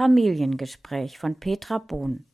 Familiengespräch von Petra Bohn.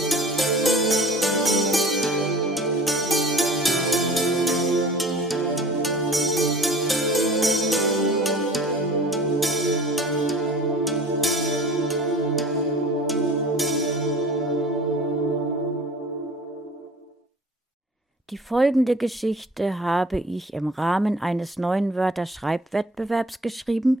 Folgende Geschichte habe ich im Rahmen eines neuen Wörter-Schreibwettbewerbs geschrieben,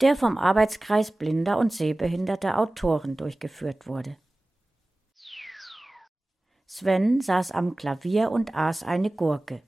der vom Arbeitskreis blinder und sehbehinderter Autoren durchgeführt wurde. Sven saß am Klavier und aß eine Gurke.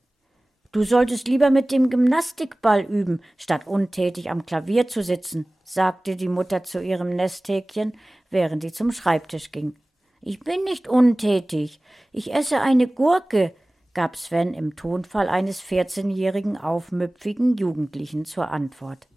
Du solltest lieber mit dem Gymnastikball üben, statt untätig am Klavier zu sitzen, sagte die Mutter zu ihrem Nesthäkchen, während sie zum Schreibtisch ging. Ich bin nicht untätig. Ich esse eine Gurke, gab Sven im Tonfall eines vierzehnjährigen aufmüpfigen Jugendlichen zur Antwort.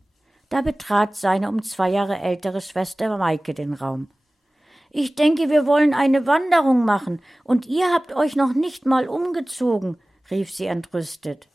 Da betrat seine um zwei Jahre ältere Schwester Maike den Raum. Ich denke, wir wollen eine Wanderung machen, und ihr habt euch noch nicht mal umgezogen, rief sie entrüstet.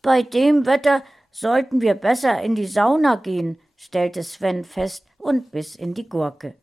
Bei dem Wetter sollten wir besser in die Sauna gehen, stellte Sven fest und biss in die Gurke.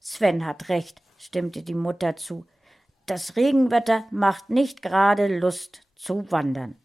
Sven hat recht, stimmte die Mutter zu. Das Regenwetter macht nicht gerade Lust zu wandern.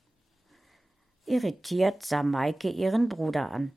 Irritiert sah Maike ihren Bruder an.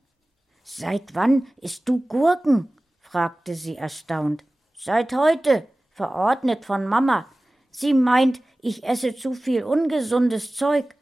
Seit wann isst du Gurken? fragte sie erstaunt. Seit heute, verordnet von Mama. Sie meint, ich esse zu viel ungesundes Zeug.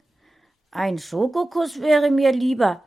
Ein Schokokuss wäre mir lieber,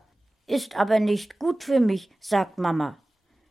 ist aber nicht gut für mich, sagt Mama.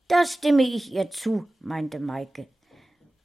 Da stimme ich ihr zu, meinte Maike.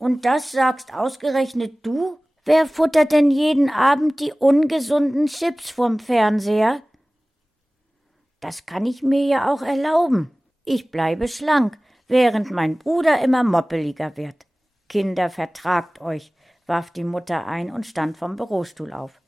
Und das sagst ausgerechnet du? Wer futtert denn jeden Abend die ungesunden Chips vom Fernseher? Das kann ich mir ja auch erlauben. Ich bleibe schlank, während mein Bruder immer moppeliger wird. Kinder, vertragt euch, warf die Mutter ein und stand vom Bürostuhl auf.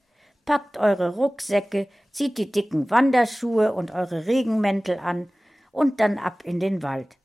Packt eure Rucksäcke, zieht die dicken Wanderschuhe und eure Regenmäntel an und dann ab in den Wald.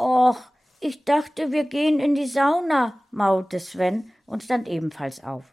Och, ich dachte, wir gehen in die Sauna, maute Sven und stand ebenfalls auf.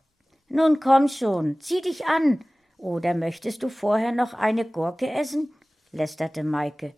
Nun komm schon, zieh dich an. Oder möchtest du vorher noch eine Gurke essen? lästerte Maike.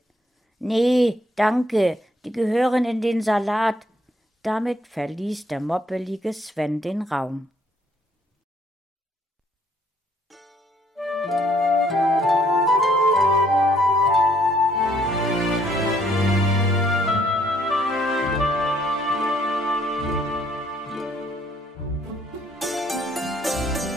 Nee, danke, die gehören in den Salat. Damit verließ der moppelige Sven den Raum.